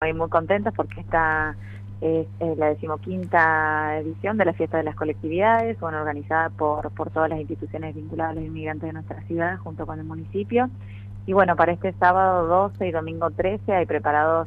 Estoy muy contenta porque esta es, la decimoquinta edición de la Fiesta de las Colectividades, bueno, organizada por, todas las instituciones vinculadas a los inmigrantes de nuestra ciudad, junto con el municipio. Y bueno, para este sábado 12 y domingo 13 hay preparados,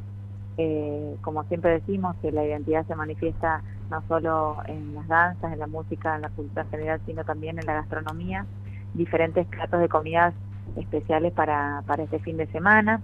eh, como siempre decimos, que la identidad se manifiesta no solo en las danzas, en la música, en la cultura general, sino también en la gastronomía, diferentes platos de comidas especiales para este fin de semana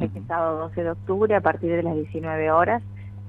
este sábado 12 de octubre a partir de las 19 horas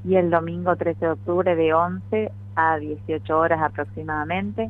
y el domingo 13 de octubre de 11 a 18 horas aproximadamente.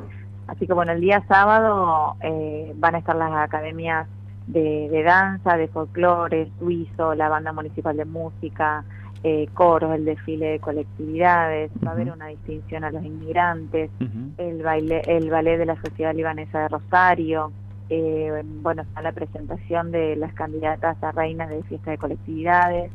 Así que bueno, el día sábado eh, van a estar las academias de, danza, de folclore, suizo, la banda municipal de música, eh, coros, el desfile de colectividades, va a haber una distinción a los inmigrantes, el baile, el ballet de la Sociedad Libanesa de Rosario, eh, bueno, está la presentación de las candidatas a reinas de fiesta de colectividades.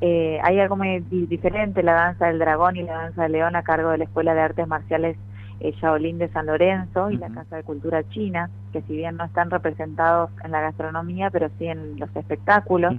Eh, hay algo muy diferente, la danza del dragón y la danza del león a cargo de la Escuela de Artes Marciales eh, Shaolin de San Lorenzo y la Casa de Cultura China, que si bien no están representados en la gastronomía, pero sí en los espectáculos,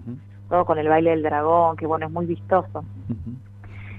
todo con el baile del dragón, que bueno, es muy vistoso.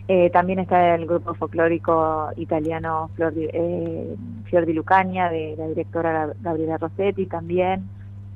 Eh, también está el grupo folclórico italiano Flor eh, Fior di Lucania, de la directora Gabriela Rossetti también.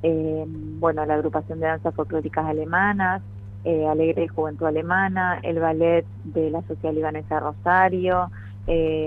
Eh, bueno, la agrupación de danzas folclóricas alemanas, eh, Alegre Juventud Alemana, el ballet de la Social Libanesa Rosario.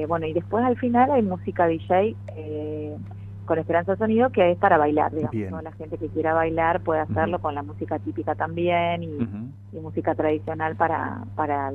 bueno, y después al final hay música DJ con Esperanza Sonido, que es para bailar, digamos. La gente que quiera bailar puede hacerlo con la música típica también y, música tradicional para, para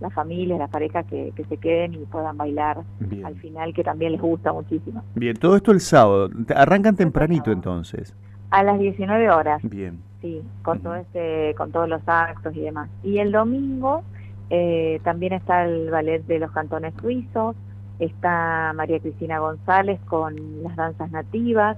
las familias, las parejas que, se queden y puedan bailar al final, que también les gusta muchísimo. Bien, todo esto el sábado. Arrancan tempranito entonces. A las 19 horas. Bien. Sí, con, todo este, con todos los actos y demás. Y el domingo eh, también está el ballet de los cantones suizos está María Cristina González con las danzas nativas,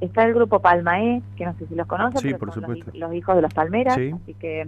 está el grupo Palmaé, que no sé si los conocen, pero por son Los, hijos de los Palmeras, así que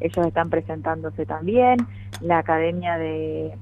ellos están presentándose también, la Academia de,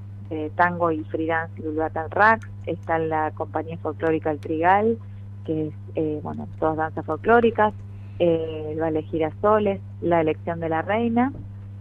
Tango y Freelance y Rax, está la compañía folclórica El Trigal, que es, eh, bueno, todas danzas folclóricas, eh, el Ballet Girasoles, la elección de la reina,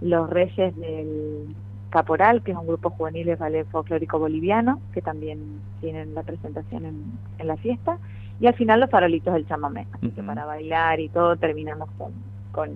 los reyes del Caporal, que es un grupo juvenil de ballet folclórico boliviano, que también tienen la presentación en, la fiesta, y al final los farolitos del chamamé, así que para bailar y todo terminamos con, con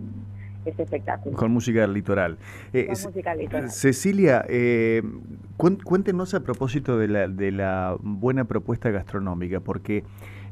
ese espectáculo. Con música del litoral. Eh, con música litoral. Cecilia, eh, cuéntenos a propósito de la, de la buena propuesta gastronómica, porque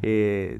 eh,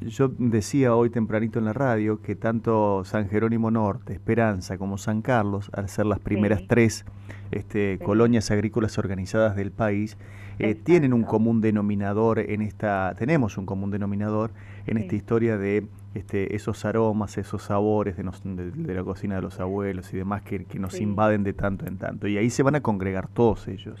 yo decía hoy tempranito en la radio que tanto San Jerónimo Norte, Esperanza como San Carlos, al ser las primeras tres este, colonias agrícolas organizadas del país, eh, tienen un común denominador en esta, tenemos un común denominador en esta historia de este, esos aromas, esos sabores de, la cocina de los abuelos y demás que, nos invaden de tanto en tanto. Y ahí se van a congregar todos ellos.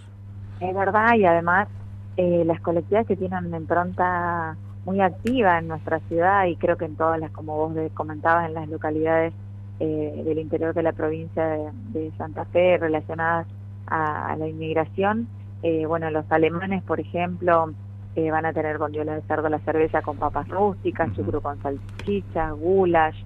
Es verdad, y además eh, las colectividades que tienen una impronta muy activa en nuestra ciudad y creo que en todas las, como vos comentabas, en las localidades eh, del interior de la provincia de, Santa Fe relacionadas a, la inmigración. Eh, bueno, los alemanes, por ejemplo, eh, van a tener bondiola de cerdo, la cerveza con papas rústicas, chucro con salchichas, goulash,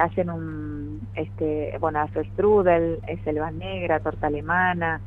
hacen un, este, bueno, hace strudel, selva negra, torta alemana,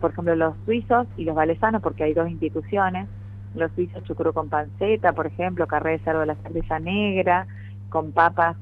por ejemplo, los suizos y los valesanos, porque hay dos instituciones, los suizos chucrú con panceta, por ejemplo, carré de cerdo de la cerveza negra, con papas,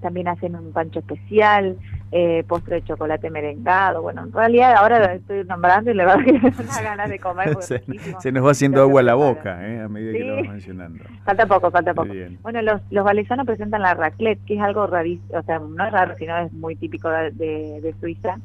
también hacen un pancho especial, eh, postre de chocolate merengado, bueno, en realidad ahora lo estoy nombrando y le va a dar una ganas de comer. se, se, nos va haciendo agua a la boca eh, a medida que lo vamos mencionando. Falta poco, falta poco. Bueno, los, los valencianos presentan la raclette, que es algo rarísimo, o sea, no es raro, sino es muy típico de, de, Suiza,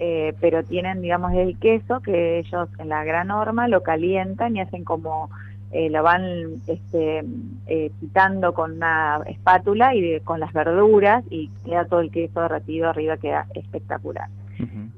eh, pero tienen, digamos, el queso que ellos en la gran norma lo calientan y hacen como eh, lo van este, eh, quitando con una espátula y con las verduras y queda todo el queso derretido arriba, queda espectacular.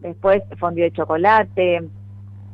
Después fondue de chocolate,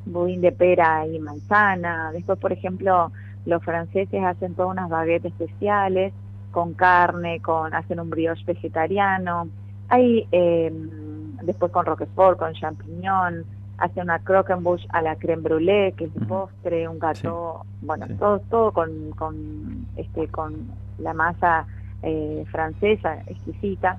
budín de pera y manzana. Después, por ejemplo, los franceses hacen todas unas baguettes especiales con carne, con hacen un brioche vegetariano. Hay em, después con roquefort, con champiñón, hace una croquembouche a la creme brûlée, que es de postre, un gato, bueno, todo, todo con, con, este, con la masa eh, francesa exquisita.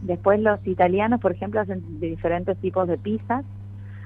Después los italianos, por ejemplo, hacen diferentes tipos de pizzas,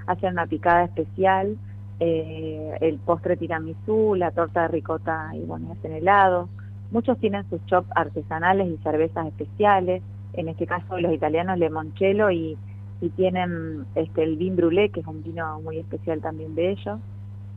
hacen una picada especial, eh, el postre tiramisú, la torta de ricota y bueno, hacen helado. Muchos tienen sus chops artesanales y cervezas especiales, en este caso los italianos limoncello y, y tienen este, el vin brûlé, que es un vino muy especial también de ellos,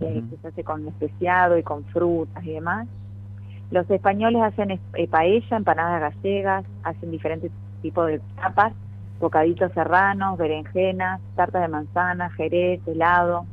eh, que se hace con especiado y con frutas y demás. Los españoles hacen eh, paella, empanadas gallegas, hacen diferentes tipos de tapas, bocaditos serranos, berenjenas, tarta de manzana, jerez, helado.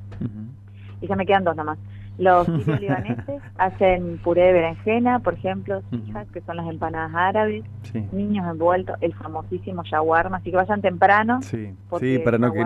Y ya me quedan dos nomás. Los libaneses hacen puré de berenjena, por ejemplo, hijas, que son las empanadas árabes, niños envueltos, el famosísimo shawarma, así que vayan temprano, sí, porque para no que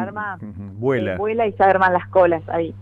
vuela. Eh, vuela y se arman las colas ahí.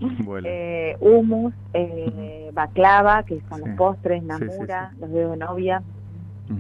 Eh, humus, eh, baklava, que son los postres, namura, los dedos de novia,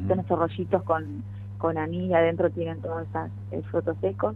son esos rollitos con con anís, adentro tienen todos esos eh, frutos secos,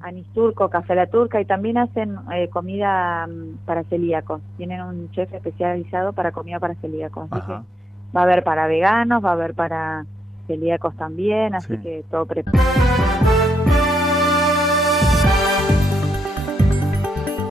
anís turco, café la turca y también hacen eh, comida mm, para celíacos, tienen un chef especializado para comida para celíacos, así que va a haber para veganos, va a haber para celíacos también, así que todo preparado.